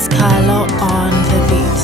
It's Kallo on the beat.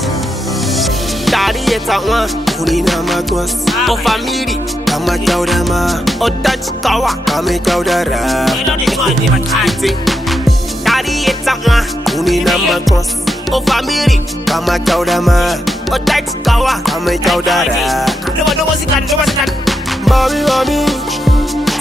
Daddy eta nwa Unina matwas O family. Kama chaudama O touch kawa. Kame chaudara Ite Daddy eta nwa Unina matwas O family. Kama chaudama O touch kawa. Kame chaudara Nobody knows it can Nobody can Mami mami.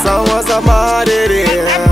Sawa samarere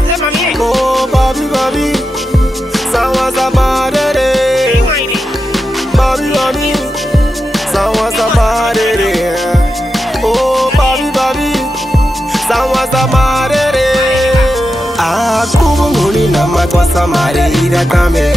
na matwa samare ida kame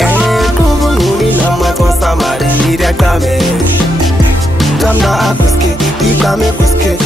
Eh kubunguni na matwa samare ida kame Tamna akuske Dikame kuske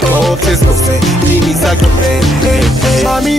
Koptes kuske Mami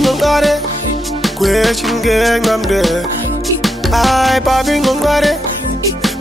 Question gang namde Ay papi ngongare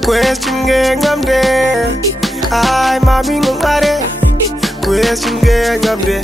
Question gang namde Ay mami ngongare Question gang namde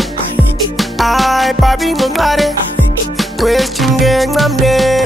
Ay papi ngongare Question gang namde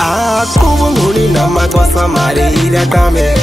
akuvungulina matwasamarira kame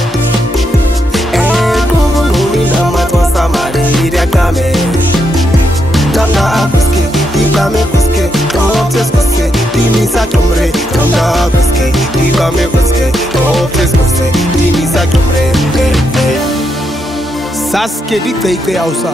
ekuvungulina matwasamarira kame tonga akuske ikame kuske toptes kuske timisa tomre tonga akuske ikame kuske toptes kuske timisa tomre saske dicece ausa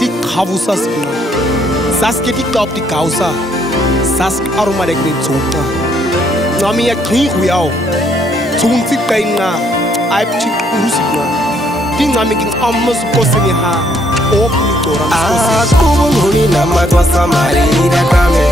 dikgabusa seno saske ditlop dikausa sask aroma dekne tsotsa nami iyachingwa uyawo thunsi iqenqa ayiphi uzima kingami kingama zikose ngeha obulicora akubu nguni namatwa samarira kwame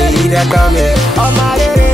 de ire kame Ọmọ rere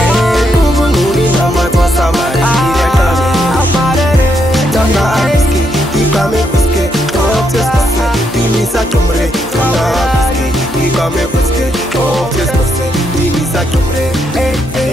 Ee kubu nuri ọmọ tó sọmọ rẹ ire kame Ọmọ rere Tọ́nà àbísí ìgbà mi kùsùkè Tó tí ó sọ̀sẹ̀ bí mi sàtúmùrè Tọ́nà àbísí ìgbà mi kùsùkè Tó tí ó sọ̀sẹ̀ bí mi sàtúmùrè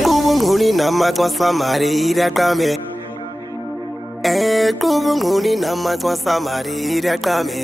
Kubu nuri ọmọ tó sọmọ rẹ ire kame Ee kubu nuri ọmọ tó sọmọ rẹ ire kame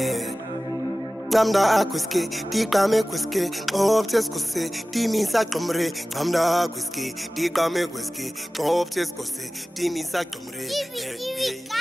optes kuse, dimisa chomre. Ngamda akuske, dikame kuske, optes kuse, dimisa chomre. Eh, eh.